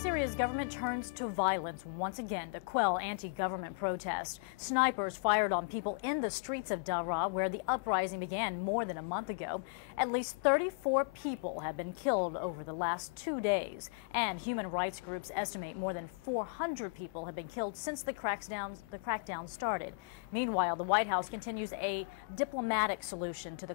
Syria's government turns to violence once again to quell anti-government protests. Snipers fired on people in the streets of Daraa, where the uprising began more than a month ago. At least 34 people have been killed over the last two days, and human rights groups estimate more than 400 people have been killed since the crackdown, the crackdown started. Meanwhile, the White House continues a diplomatic solution to the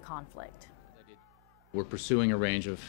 conflict. We're pursuing a range of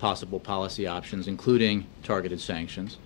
possible policy options, including targeted sanctions,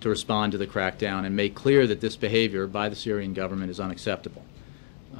to respond to the crackdown and make clear that this behavior by the Syrian government is unacceptable.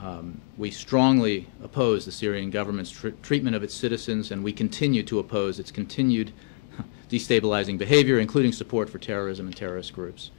Um, we strongly oppose the Syrian government's tr treatment of its citizens, and we continue to oppose its continued destabilizing behavior, including support for terrorism and terrorist groups.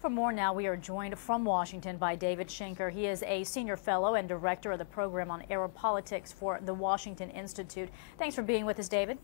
For more now, we are joined from Washington by David Schenker. He is a senior fellow and director of the program on Arab politics for the Washington Institute. Thanks for being with us, David.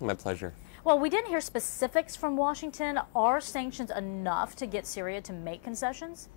My pleasure. Well, we didn't hear specifics from Washington. Are sanctions enough to get Syria to make concessions?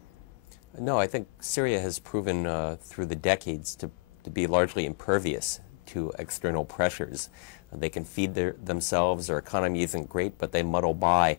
No, I think Syria has proven uh, through the decades to, to be largely impervious to external pressures. They can feed their, themselves, their economy isn't great, but they muddle by.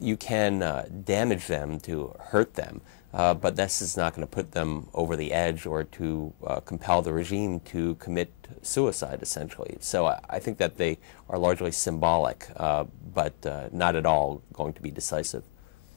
You can uh, damage them to hurt them, uh, but this is not going to put them over the edge or to uh, compel the regime to commit suicide, essentially. So I, I think that they are largely symbolic, but not at all going to be decisive.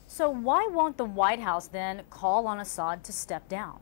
So why won't the White House then call on Assad to step down?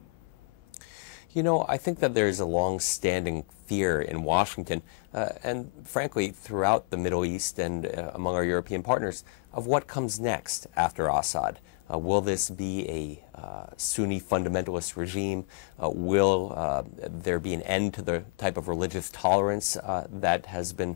You know, I think that there's a long-standing fear in Washington, uh, and frankly, throughout the Middle East and uh, among our European partners, of what comes next after Assad. Uh, will this be a uh, Sunni fundamentalist regime? Uh, will uh, there be an end to the type of religious tolerance that has been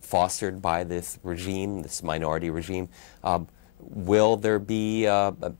fostered by this regime, this minority regime? Um, will there be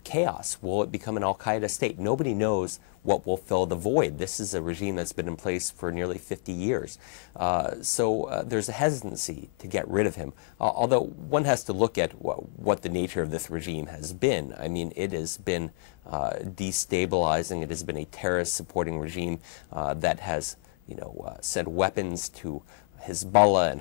chaos? Will it become an Al Qaeda state? Nobody knows what will fill the void. This is a regime that's been in place for nearly 50 years. Uh, so uh, there's a hesitancy to get rid of him. Uh, although one has to look at wh what the nature of this regime has been. I mean, it has been uh, destabilizing. It has been a terrorist supporting regime uh, that has, you know, uh, sent weapons to Hezbollah and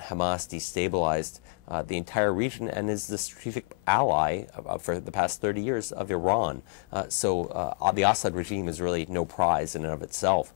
Hamas destabilized uh, the entire region and is the strategic ally uh, for the past 30 years of Iran. Uh, so uh, the Assad regime is really no prize in and of itself.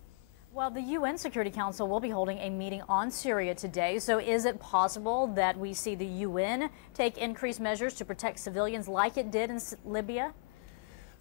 Well, the UN Security Council will be holding a meeting on Syria today. So is it possible that we see the UN take increased measures to protect civilians like it did in Libya?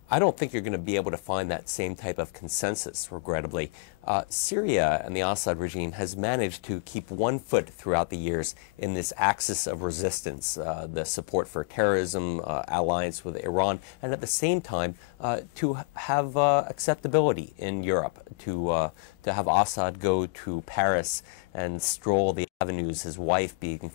I don't think you're going to be able to find that same type of consensus, regrettably. Uh, Syria and the Assad regime has managed to keep one foot throughout the years in this axis of resistance, uh, the support for terrorism, uh, alliance with Iran, and at the same time uh, to have uh, acceptability in Europe, to, uh, to have Assad go to Paris and stroll the avenues, his wife being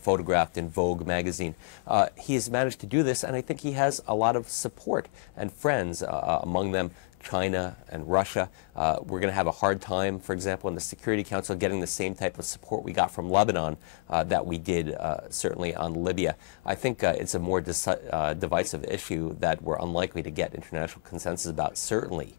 photographed in Vogue magazine. Uh, he has managed to do this, and I think he has a lot of support and friends, uh, among them China and Russia. Uh, we're going to have a hard time, for example, in the Security Council getting the same type of support we got from Lebanon uh, that we did uh, certainly on Libya. I think uh, it's a more uh, divisive issue that we're unlikely to get international consensus about, certainly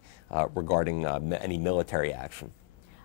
regarding any military action.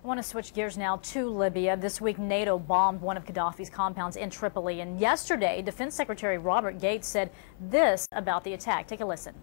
Want to switch gears now to Libya. This week, NATO bombed one of Gaddafi's compounds in Tripoli. And yesterday, Defense Secretary Robert Gates said this about the attack. Take a listen.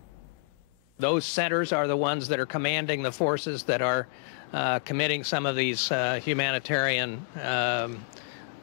Those centers are the ones that are commanding the forces that are uh, committing some of these uh, humanitarian um,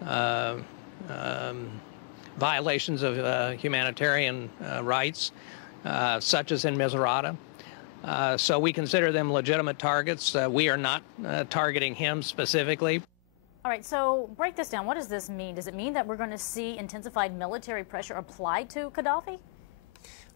uh, um, violations of uh, humanitarian uh, rights, uh, such as in Misrata. Uh, so we consider them legitimate targets. Uh, we are not uh, targeting him specifically. All right, so break this down. What does this mean? Does it mean that we're going to see intensified military pressure applied to Gaddafi?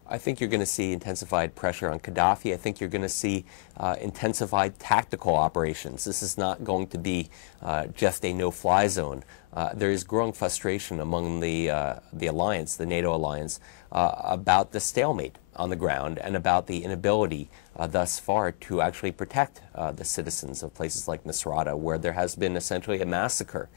I think you're going to see intensified pressure on Gaddafi. I think you're going to see uh, intensified tactical operations. This is not going to be uh, just a no-fly zone. Uh, there is growing frustration among the, uh, the alliance, the NATO alliance, uh, about the stalemate on the ground and about the inability uh, thus far to actually protect uh, the citizens of places like Misrata, where there has been essentially a massacre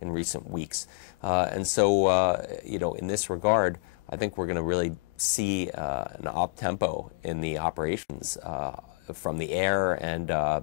in recent weeks. Uh, and so, you know, in this regard, I think we're going to really see an op tempo in the operations from the air and, uh,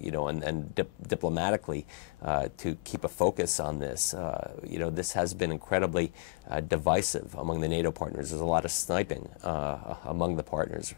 you know, and, and dip diplomatically uh, to keep a focus on this. Uh, you know, this has been incredibly uh, divisive among the NATO partners. There's a lot of sniping uh, among the partners.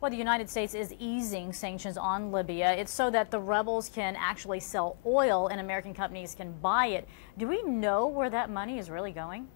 Well, the United States is easing sanctions on Libya. It's so that the rebels can actually sell oil and American companies can buy it. Do we know where that money is really going?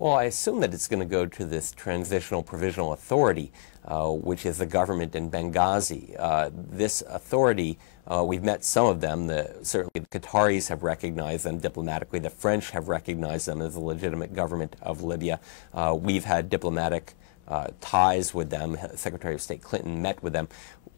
Well, I assume that it's going to go to this Transitional Provisional Authority, uh, which is the government in Benghazi. Uh, this authority, uh, we've met some of them. The, certainly, the Qataris have recognized them diplomatically. The French have recognized them as the legitimate government of Libya. Uh, we've had diplomatic uh, ties with them. Secretary of State Clinton met with them.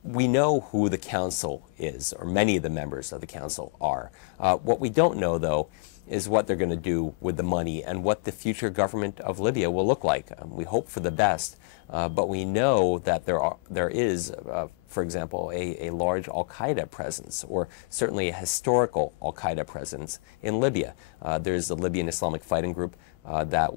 We know who the council is, or many of the members of the council are. Uh, what we don't know, though, is what they're going to do with the money and what the future government of Libya will look like. Um, we hope for the best, uh, but we know that there, are, there is, uh, for example, a, a large Al Qaeda presence, or certainly a historical Al Qaeda presence in Libya. Uh, there's the Libyan Islamic Fighting Group uh, that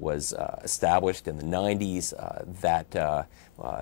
was uh, established in the 90s, uh, that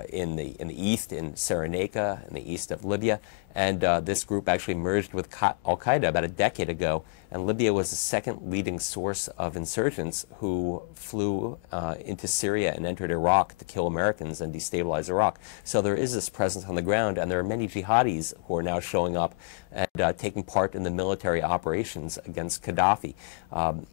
in, the, in the east, in Cyrenaica, in the east of Libya, and uh, this group actually merged with Al Qaeda about a decade ago, and Libya was the second leading source of insurgents who flew uh, into Syria and entered Iraq to kill Americans and destabilize Iraq. So there is this presence on the ground, and there are many jihadis who are now showing up and uh, taking part in the military operations against Gaddafi. Um,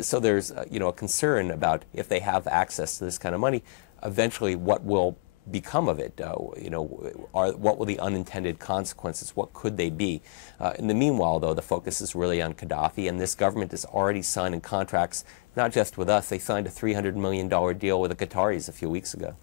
so there's uh, you know a concern about if they have access to this kind of money, eventually what will become of it? Uh, you know, are, what will the unintended consequences? What could they be? Uh, in the meanwhile, though, the focus is really on Gaddafi, and this government is already signing contracts, not just with us. They signed a $300 million deal with the Qataris a few weeks ago.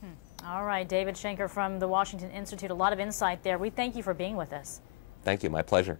Hmm. All right, David Schenker from the Washington Institute. A lot of insight there. We thank you for being with us. Thank you. My pleasure.